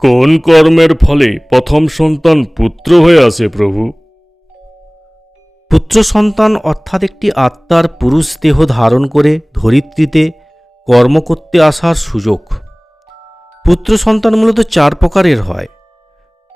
কোন কর্মের ফলে প্রথম সন্তান পুত্র হয়ে আসে প্রভু? পুত্র সন্তান অর্থাৎ একটি আত্মার পুরুষ দেহ ধারণ করে ধরিত্রীতে কর্ম করতে আসার সুযোগ। পুত্র সন্তান মূলত চার প্রকারের হয়।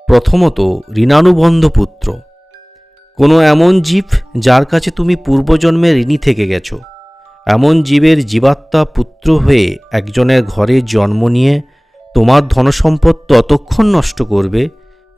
প্রথমত, ঋণানুবন্ধ পুত্র। কোনো এমন জীব যার কাছে তুমি পূর্বজন্মে ঋণী থেকে গেছো। এমন জীবের জীবাত্মা পুত্র হয়ে একজনের ঘরে জন্ম নিয়ে তোমার ধনসম্পদ ততক্ষণ নষ্ট করবে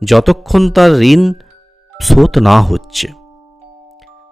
যতক্ষণ তার ঋণ শোধ না হচ্ছে।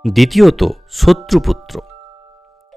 দ্বিতীয়ত, শত্রুপুত্র।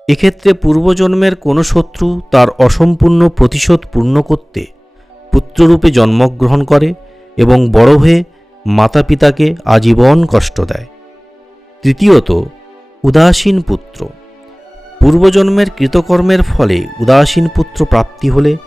এক্ষেত্রে পূর্বজন্মের কোনো শত্রু তার অসম্পূর্ণ প্রতিশোধ পূর্ণ করতে পুত্ররূপে জন্মগ্রহণ করে এবং বড় হয়ে মাতা পিতাকে আজীবন কষ্ট দেয়। তৃতীয়ত, উদাসীন পুত্র। পূর্বজন্মের কৃতকর্মের ফলে উদাসীন পুত্র প্রাপ্তি হলে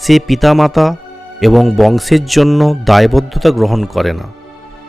সে পিতামাতা এবং বংশের জন্য দায়বদ্ধতা গ্রহণ করে না,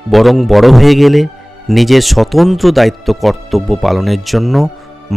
বরং বড় হয়ে গেলে নিজের স্বতন্ত্র দায়িত্ব কর্তব্য পালনের জন্য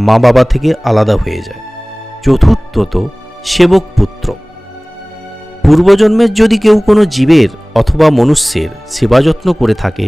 মা বাবা থেকে আলাদা হয়ে যায়। চতুর্থত, সেবক পুত্র। পূর্বজন্মের যদি কেউ কোনো জীবের অথবা মনুষ্যের সেবা যত্ন করে থাকে,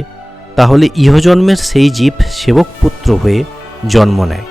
তাহলে ইহজন্মের সেই জীব সেবক পুত্র হয়ে জন্ম নেয়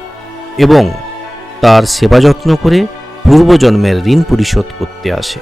এবং তার সেবা যত্ন করে পূর্বজন্মের ঋণ পরিশোধ করতে আসে।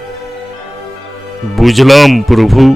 বুঝলাম প্রভু।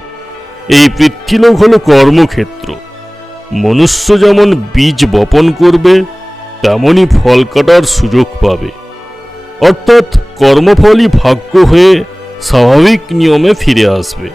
এই পৃথ্বীলোক হলো কর্মক্ষেত্র। মনুষ্য যেমন বীজ বপন করবে তেমনই ফল কাটার সুযোগ পাবে। অর্থাৎ কর্মফলই ভাগ্য হয়ে স্বাভাবিক নিয়মে ফিরে আসবে।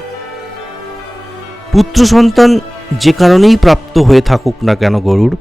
পুত্র সন্তান যে কারণেই প্রাপ্ত হয়ে থাকুক না কেন গরুড়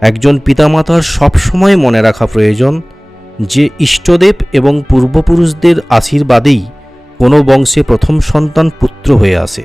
একজন পিতামাতার সবসময় মনে রাখা প্রয়োজন যে ইষ্টদেব এবং পূর্বপুরুষদের আশীর্বাদেই কোনো বংশে প্রথম সন্তান পুত্র হয়ে আসে।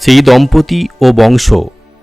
সেই দম্পতি ও বংশ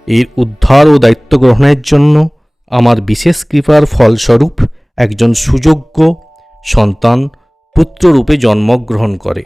এর উদ্ধার ও দায়িত্ব গ্রহণের জন্য আমার বিশেষ কৃপার ফলস্বরূপ একজন সুযোগ্য সন্তান পুত্ররূপে জন্মগ্রহণ করে।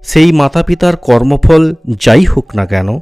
সেই মাতা পিতার কর্মফল যাই হোক না কেন,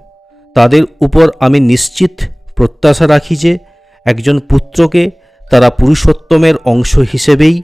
তাদের উপর আমি নিশ্চিত প্রত্যাশা রাখি যে একজন পুত্রকে তারা পুরুষোত্তমের অংশ হিসেবেই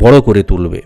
বড় করে তুলবে।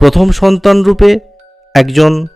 প্রথম সন্তান রূপে একজন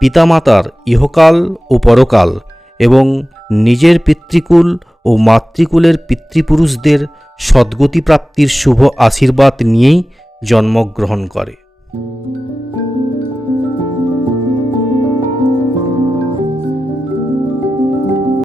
পিতামাতার ইহকাল ও পরকাল এবং নিজের পিতৃকুল ও মাতৃকুলের পিতৃপুরুষদের সদ্গতি প্রাপ্তির শুভ আশীর্বাদ নিয়েই জন্মগ্রহণ করে।